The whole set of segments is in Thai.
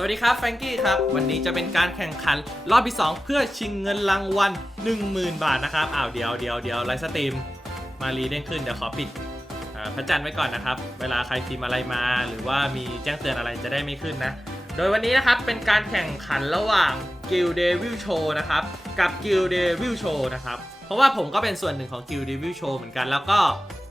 สวัสดีครับแฟรงกี้ครับ วันนี้จะเป็นการแข่งขันรอบที่ 2 เพื่อชิงเงินรางวัล10,000 บาทนะครับอ้าวเดี๋ยวเดี๋ยวเดี๋ยวไลฟ์สตรีมมารีเด้งขึ้นเดี๋ยวขอปิดพระจันทร์ไว้ก่อนนะครับ เวลาใครพิมพ์อะไรมา หรือว่ามีแจ้งเตือนอะไรจะได้ไม่ขึ้นนะ โดยวันนี้นะครับเป็นการแข่งขันระหว่าง Guild Devil Show นะครับกับ Guild Devil Show นะครับเพราะว่าผมก็เป็นส่วนหนึ่งของ Guild Devil Show เหมือนกันแล้วก็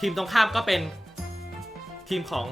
ทีมตรงข้ามก็เป็นทีมของ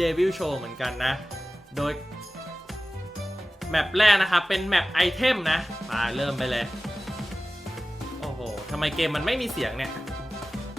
Devil Show เหมือนกันนะ โดย แมปแรกนะครับ เป็นแมปไอเทมนะมาเริ่มไปเลย โอ้โหทำไมเกมมันไม่มีเสียงเนี่ย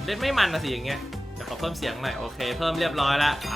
เล่นไม่มันนะสิอย่างเงี้ยเดี๋ยวขอเพิ่มเสียงหน่อย โอเค เพิ่มเรียบร้อยล้วไป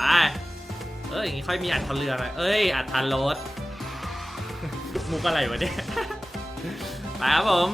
เอออย่างงี้ค่อยมีอัดทันเรือหน่อยเอ้ย อัดทันรถมุกอะไรวะเนี่ยไปครับผม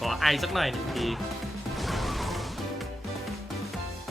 ขอไอสักหน่อยหนึ่งที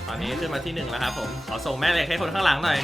ตอนนี้ขึ้นมาที่หนึ่งแล้วครับผม ขอส่งแม่เหล็กให้คนข้างหลังหน่อย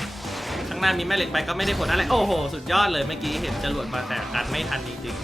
หน้ามีแม่เหล็กไปก็ไม่ได้ผลอะไร โอ้โห สุดยอดเลยเมื่อกี้เห็นจรวดมาแต่กันไม่ทันจริง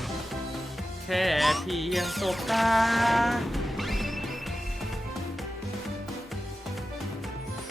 ๆ แค่เพียงสบตา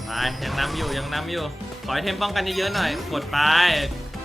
ไปยังนำอยู่ยังนำอยู่ ขอให้เทมป้องกันเยอะๆหน่อยกดไป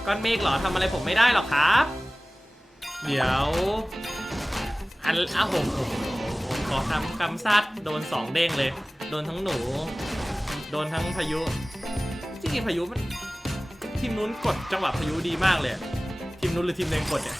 ก้อนเมฆเหรอทำอะไรผมไม่ได้หรอกครับ เดี๋ยว อันอ้าวผมผมขอทำกำซัดโดนสองเด้งเลย โดนทั้งหนู โดนทั้งพายุจริงๆพายุมัน ทีมนู้นกดจังหวะพายุดีมากเลย ทีมนู้นหรือทีมเดงกดเนี่ย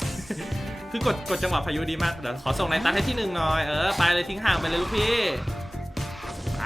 คือกดกดจังหวะพายุดีมากเดี๋ยวขอส่งนายตันให้ที่หนึ่งหน่อยเออไปเลยทิ้งห่างไปเลยลูกพี่ไป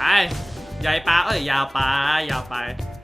ใหญ่ปลาเอ้ยยาวปลายาวไป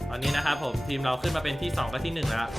ตอนนี้นะครับผมทีมเราขึ้นมาเป็นที่ 2 กับที่ 1 แล้วอะ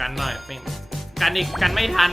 กันหน่อยเป็นกันอีกกันไม่ทัน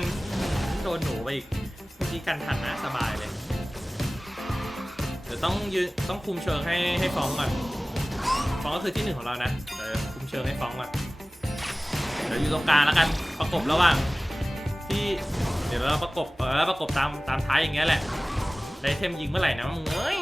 โดนหนูไปอีกเมื่อกี้กันทันนะสบายเลยเดี๋ยวต้องยืนต้องคุมเชิงให้ให้ฟ้องก่อน ฟองก็คือที่หนึ่งของเรานะเดี๋ยวคุมเชิงให้ฟองก่อนเดี๋ยวอยู่ตรงกลางแล้วกันประกบระหว่างที่เดี๋ยวเราประกบเออประกบตามตามท้ายอย่างเงี้ยแหละไอเทมยิงเมื่อไหร่นะมึงเอ้ย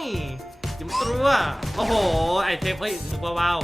จิ้มตัวโอ้โหไอเทมเอ้ยนึกว่าว้าว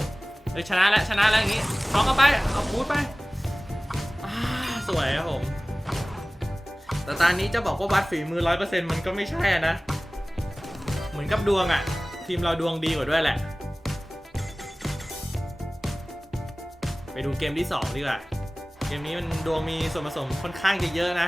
เอ้ยชนะแล้วชนะแล้วอย่างงี้ฟองเข้าไปเอาพูดไปสวยครับผมแต่ตอนนี้จะบอกว่าวัดฝีมือร้อยเปอร์เซ็นต์มันก็ไม่ใช่อะนะ เหมือนกับดวงอะทีมเราดวงดีกว่าด้วยแหละ ไปดูเกมที่ 2 ดีกว่า เกมนี้มันดวงมีส่วนผสมค่อนข้างจะเยอะนะ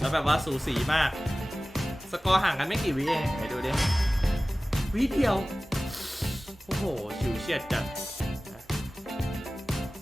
แล้วแบบว่าสูสีมาก สกอร์ห่างกันไม่กี่วิเองไปดูดิวิเดียว โอ้โหฉิวเฉียดจัด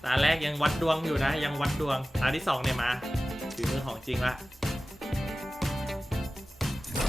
ตาแรกยังวัดดวงอยู่นะ ยังวัดดวง ตาที่ 2 เนี่ยมาฝีมือของจริงละ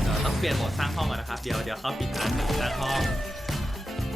เดี๋ยวต้องเปลี่ยนโหมดสร้างห้องก่อนนะครับ เดี๋ยวเดี๋ยวเขาปิดร้านสร้างห้อง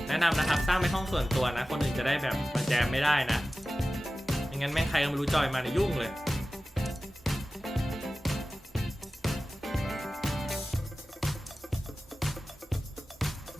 แนะนำนะครับสร้างเป็นห้องส่วนตัวนะ คนอื่นจะได้แบบมาแจมไม่ได้นะไม่งั้นแม่งใครก็ไม่รู้จอยมาในยยุ่งเลย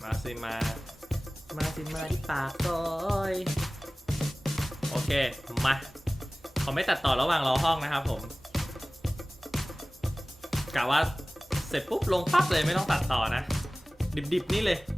มาสิมา มาสิมาที่ปากซอยโอเค มาเขาไม่ตัดต่อระหว่างรอห้องนะครับผมกะว่าเสร็จปุ๊บลงปั๊บเลยไม่ต้องตัดต่อนะ ดิบๆนี่เลย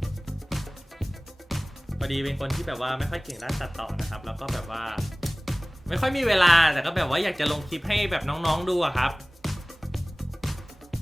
พอ ดีเป็นคนที่แบบว่าไม่ค่อยเก่งด้านตัดต่อนะครับ แล้วก็แบบว่า ไม่ค่อยมีเวลาแต่ก็แบบว่าอยากจะลงคลิปให้แบบน้องๆดูอะครับ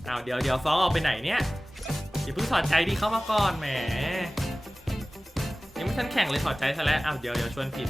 อ้าวเดี๋ยวเดี๋ยวฟ้องออกไปไหนเนี่ยอย่าเพิ่งถอดใจดีเข้ามาก่อนแหมยังไม่ทันแข่งเลยถอดใจซะแล้วอ้าวเดี๋ยวเดี๋ยวชวนผิด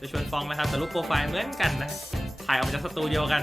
จะชวนฟ้องนะครับ แต่รูปโปรไฟล์เหมือนกันนะถ่ายออกมาจากสตูเดิโอกัน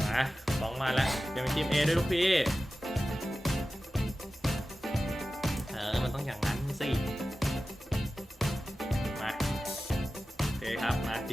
มาฟ้องมาแล้วเดี๋ยวเป็นทีม A ด้วยลูกพี่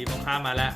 ทีมตรงข้ามมาแล้ว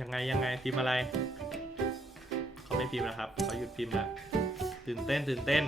ยังไงยังไงพิมพ์อะไร เขาไม่พิมพ์นะครับเขาหยุดพิมพ์แล้วตื่นเต้นตื่นเต้น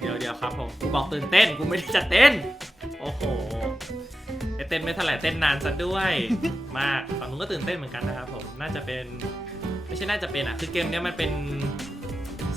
เดี๋ยวเดี๋ยวครับผมกูบอกตื่นเต้นกูไม่ได้จะเต้น โอ้โหไอเต้นไม่เท่าไหร่เต้นนานซะด้วยมากฝั่งนู้นก็ตื่นเต้นเหมือนกันนะครับผมน่าจะเป็นไม่ใช่น่าจะเป็นอะคือเกมเนี้ยมันเป็น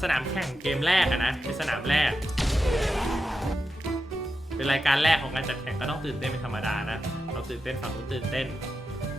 สนามแข่งเกมแรกอะนะเป็นสนามแรก เป็นรายการแรกของการจัดแข่งก็ต้องตื่นเต้นเป็นธรรมดานะ เราตื่นเต้นฝั่งนู้นตื่นเต้น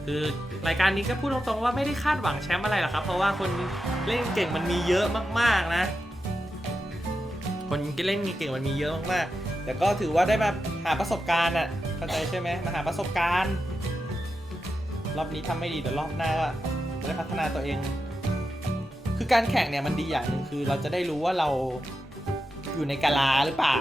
คือรายการนี้ก็พูดตรงๆว่าไม่ได้คาดหวังแชมป์อะไรหรอกครับ เพราะว่าคนเล่นเก่งมันมีเยอะมากๆนะ คนเล่นเก่งมันมีเยอะมากๆแต่ก็ถือว่าได้มาหาประสบการณ์อะเข้าใจใช่ไหมมาหาประสบการณ์ รอบนี้ทำไม่ดีเดี๋ยวรอบหน้าก็จะได้พัฒนาตัวเอง คือการแข่งเนี่ยมันดีอย่างหนึ่งคือเราจะได้รู้ว่าเรา อยู่ในกาลาหรือเปล่า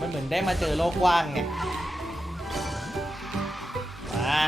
มันเหมือนได้มาเจอโลกว้างไง มา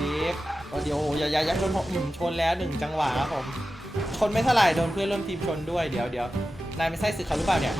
ดิฟโอ้เดี๋ยวอย่าอย่าอย่าชนผมอืมชนแล้วหนึ่งจังหวะครับผม ชนไม่เท่าไหร่โดนเพื่อนร่วมทีมชนด้วยเดี๋ยวเดี๋ยวนายไม่ใช่สึกเขาหรือเปล่าเนี่ย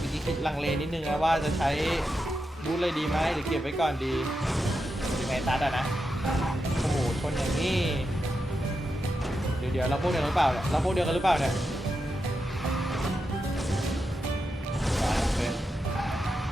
มีคิดลังเลนิดนึงนะว่าจะใช้บูทเลยดีไหมหรือเก็บไว้ก่อนดียังไงตัดอะนะโอ้โหชนอย่างนี้ เดี๋ยวเราพวกเดียวกันหรือเปล่าเนี่ยเราพวกเดียวกันหรือเปล่าเนี่ย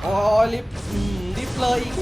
โอ้ยลิฟต์อืมลิฟเลยอีก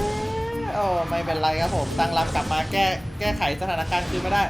โอ้ไม่เป็นไรครับผมตั้งรับกลับมาแก้แก้ไขสถานการณ์คืนไม่ได้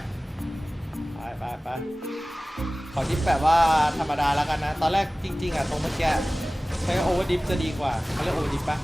ไปไปไปขอดิฟแบบว่าธรรมดาแล้วกันนะ ตอนแรกจริง ๆอะตรงเมื่อกี้ใช้โอเวอร์ดิฟจะดีกว่าเขาเรียกโอเวอร์ดิฟปะ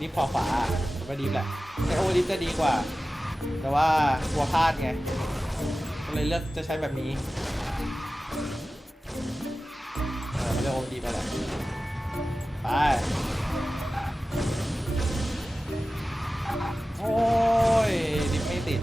ดิฟพอขวาผมว่าดิฟแหละใช้โอเวอร์ดิฟจะดีกว่า แต่ว่ากลัวพลาดไง เลยเลือกจะใช้แบบนี้เออเขาเรียกโอดิฟไปแหละไปโอ้ยดิฟไม่ติด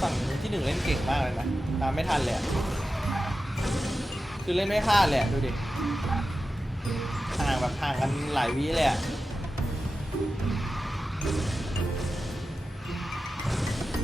ฝั่งที่หนึ่งเล่นเก่งมากเลยนะตามไม่ทันเลยอะคือเล่นไม่พลาดเลยอะดูดิห่างแบบห่างกันหลายวิเลยอะ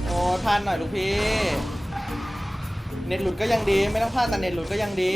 โอ้ยพลาดหน่อยลูกพี่ เน็ตหลุดก็ยังดี ไม่ต้องพลาดแต่เน็ตหลุดก็ยังดี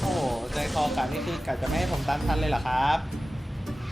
โอ้โหใจคอกันนี่คือกะจะไม่ให้ผมตามทันเลยเหรอครับ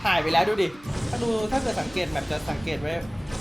หายไปแล้วดูดิ ถ้าดูถ้าเกิดสังเกตแบบจะสังเกตไว้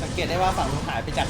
สังเกตได้ว่าฝั่งนู้นหายไปจาก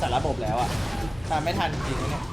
สารระบบแล้วอะตามไม่ทันจริงเนี่ย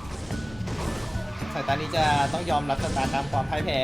สายตานี้จะต้องยอมรับชะตากรรมความพ่ายแพ้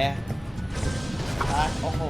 อะโอ้โห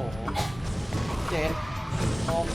เจ็ดหก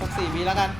สักสี่วิแล้วกัน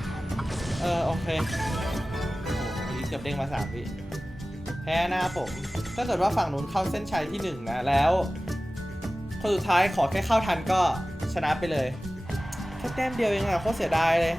เออ โอเค เกือบเด้งมาสามวิแพ้นะครับผม ถ้าเกิดว่าฝั่งนู้นเข้าเส้นชัยที่หนึ่งนะแล้วคนสุดท้ายขอแค่เข้าทันก็ชนะไปเลยแค่แต้มเดียวเองอะโคตรเสียดายเลย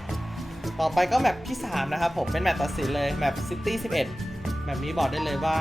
ต่อไปก็แมปที่ 3 นะครับผมเป็นแมปตัดสินเลยแมปซิตี้11แมปนี้บอกได้เลยว่า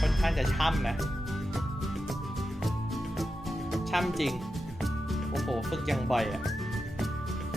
ค่อนข้างจะช่ำนะ ช่ำจริง โอ้โห ฝึกยังบ่อยอะ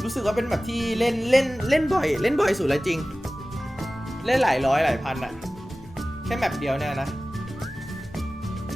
รู้สึกว่าเป็นแบบที่เล่นเล่นเล่นบ่อย เล่นบ่อยสุดแล้วจริง เล่นหลายร้อยหลายพันอะแค่แมปเดียวเนี่ยนะ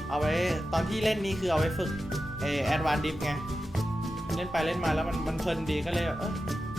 เอาไว้ตอนที่เล่นนี้คือเอาไว้ฝึกเอแอดวานดิฟไง เล่นไปเล่นมาแล้วมันมันเพลินดีก็เลยแบบเอ้ย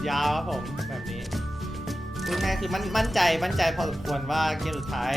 ยาวครับผมแบบนี้พูดง่ายคือมันมั่นใจมั่นใจพอสมควรว่าเกมสุดท้าย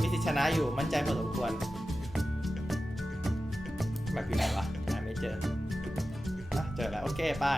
มีสิทธิชนะอยู่มั่นใจพอสมควรแบบอยู่ไหนวะหาไม่เจออะเจอแล้วโอเคป้า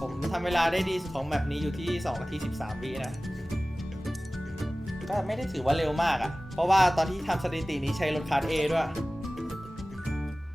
ผมทำเวลาได้ดีสุดของแมปนี้อยู่ที่2นาที13วินะ ก็ไม่ได้ถือว่าเร็วมากอะ่ะ เพราะว่าตอนที่ทำสถิตินี้ใช้รถคาร์ด A ด้วย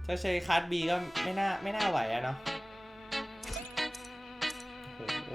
ถ้าใช้คาร์ด B ก็ไม่น่าไม่น่าไหวอะเนาะโอ้โห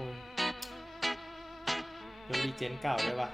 เป็นรีเจนเก่าด้วยปะ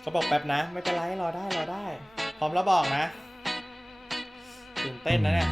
เขาบอกแป๊บนะ ไม่เป็นไรรอได้รอได้ พร้อมแล้วบอกนะ ตื่นเต้นนะเนี่ย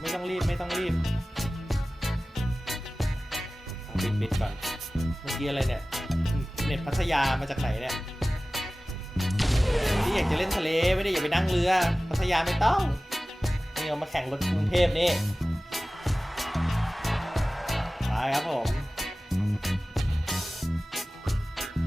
ไม่ต้องรีบไม่ต้องรีบ ปิดปิดก่อนเมื่อกี้อะไรเนี่ย เน็ตพัทยามาจากไหนเนี่ยที่อยากจะเล่นทะเลไม่ได้อยากไปนั่งเรือ พัทยาไม่ต้องนี่เอามาแข่งรถกรุงเทพนี่ไปครับผม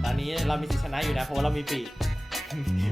ตอนนี้เรามีสิทธิชนะอยู่นะเพราะว่าเรามีปีก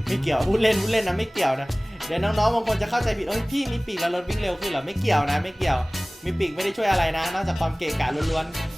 ไม่เกี่ยวพูดเล่นพูดเล่นนะไม่เกี่ยวนะเดี๋ยวน้องๆบางคนจะเข้าใจผิดเอ้ยพี่มีปีกแล้วรถวิ่งเร็วขึ้นเหรอไม่เกี่ยวนะ ไม่เกี่ยว มีปีกไม่ได้ช่วยอะไรนะ นอกจากความเกะกะล้วนๆ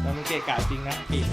แต่มันเกะกะจริงนะปีก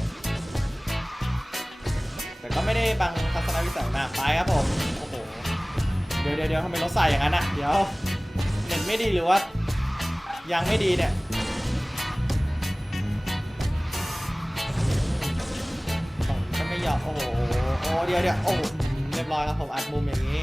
แต่ก็ไม่ได้บังทัศนวิสัยมากไปครับผม โอ้โหเดี๋ยวเดี๋ยวเดี๋ยวทำไมรถใส่อย่างนั้นอะ เดี๋ยวเน็ตไม่ดีหรือว่า ยังไม่ดีเนี่ยก็ไม่ยอมโอ้โห โอ้เดี๋ยวเดี๋ยวโอ้เรียบร้อยครับผมอัดมุมอย่างนี้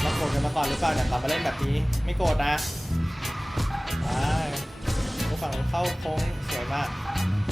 เราโกรธกันมาก่อนหรือเปล่าเนี่ยกลับมาเล่นแบบนี้ ไม่โกรธนะไป ฝั่งเข้าโค้งสวยมาก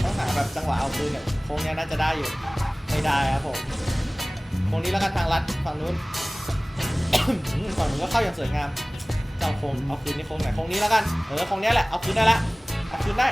ต้องหาแบบจังหวะเอาปืนเนี่ยโค้งเนี้ยน่าจะได้อยู่ ไม่ได้ครับผมโค้งนี้แล้วกันทางลัดฝั่งนู้น ฝั่งนู้นก็เข้าอย่างสวยงาม เจ้าโค้งเอาคืนนี่โค้งไหนโค้งนี้แล้วกันเออโค้งเนี้ยแหละเอาคืนได้ละเอาคืนได้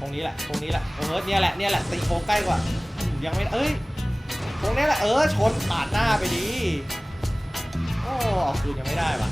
ตรงนี้แหละตรงนี้แหละเออเนี่ยแหละเนี่ยแหละตีโค้งใกล้กว่ายังไม่เอ้ยตรงนี้แหละเออชนปาดหน้าไปดีโอ้เอาคืนยังไม่ได้ว่ะ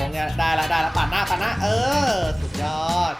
คงเนี่ยได้ละได้ละปาดหน้าปาดหน้า เออ สุดยอด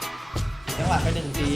จังหวะไปหนึ่งที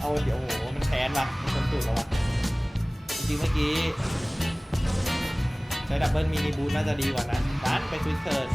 เอาเดี๋ยวโอ้โห มันแค้นว่ะมันชนตูดแล้วว่ะ จริงๆเมื่อกี้ ใช้ดับเบิลมินิบูทน่าจะดีกว่านะดันไปควิกเทิร์น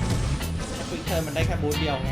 ถ้าควิกเทิร์นมันได้แค่บูทเดียวไง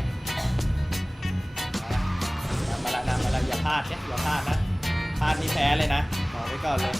มาละนำมาละอย่าพลาดเนี่ยอย่าพลาดนะ พลาดนี่แพ้เลยนะบอกไว้ก่อนเลย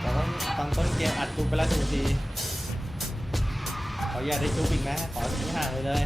แต่ต้องตอนต้นเกมอัดจุกไปแล้วหนึ่งที ขออย่าได้จุกอีกนะขอทิ้งห่างเลยเลย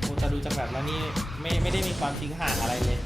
โอ้แต่ดูจากแบบแล้วนี่ไม่ไม่ได้มีความทิ้งห่างอะไรเลย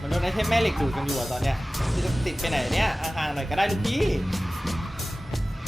มันโดนไอเทมแม่เหล็กดูดกันอยู่อะตอนเนี้ยคือจะติดไปไหนเนี่ยห่างๆหน่อยก็ได้ลูกพี่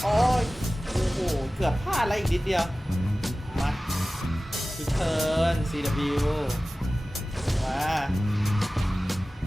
โอ้ยโอ้โหเกือบพลาดแล้วอีกนิดเดียวมาพิเทิร์น CW มา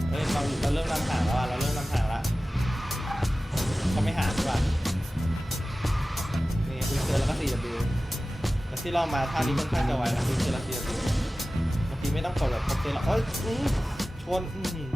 เฮ้ยเราเราเริ่มนำห่างแล้วอะเราเริ่มนำห่างแล้วเขาไม่ห่างดีกว่า ที่เรามาท่านี้ค่อนข้างจะไวนะพิเทิร์นและ CW เมื่อกี้ไม่ต้องกดแบบครบเซตหรอกเอ้ยอื้อชน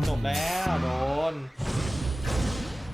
จบแล้วโดน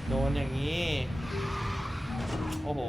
โดนอย่างนี้ โอ้โห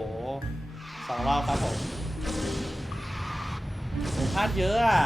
สองรอบครับผมผมพลาดเยอะอะ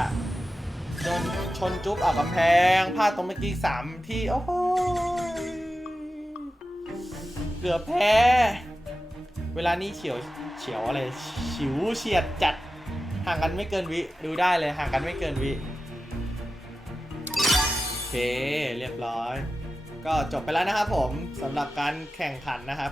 โดนชนจุ๊บออกกำแพงพลาดตรงเมื่อกี้สามที่ โอ้โหเกือบแพ้ เวลานี้เฉียวเฉียวอะไร ฉิวเฉียดจัด ห่างกันไม่เกินวิดูได้เลยห่างกันไม่เกินวิโอเคเรียบร้อย ก็จบไปแล้วนะครับผมสำหรับการแข่งขันนะครับ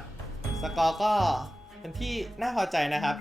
สกอร์ก็เป็นที่น่าพอใจนะครับ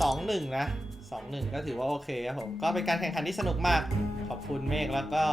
2-1 นะ 2-1 ก็ถือว่าโอเคครับผม ก็เป็นการแข่งขันที่สนุกมาก ขอบคุณเมฆแล้วก็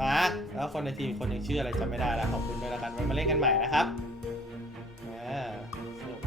มาร์คแล้วคนในทีมคนหนึ่งชื่ออะไรจำไม่ได้แล้วขอบคุณด้วยแล้วกันไว้มาเล่นกันใหม่นะครับ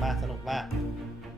มากสนุกมาก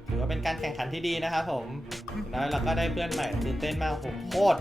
ถือว่าเป็นการแข่งขันที่ดีนะครับผมอย่างน้อยเราก็ได้เพื่อนใหม่ตื่นเต้นมากโอ้โหโคตร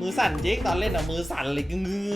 มือสั่นจริงตอนเล่นอะมือสั่นเลยงือ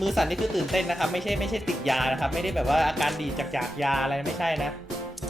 มือสั่นนี่คือตื่นเต้นนะครับ ไม่ใช่ไม่ใช่ติดยานะครับ ไม่ได้แบบว่าอาการดีดจากจากยาอะไรไม่ใช่นะ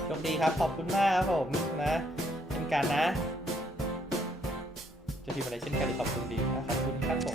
โชคดีครับขอบคุณมากครับผมนะเช่นกันนะ จะพิมพ์อะไรเช่นกันหรือขอบคุณดีนะขอบคุณ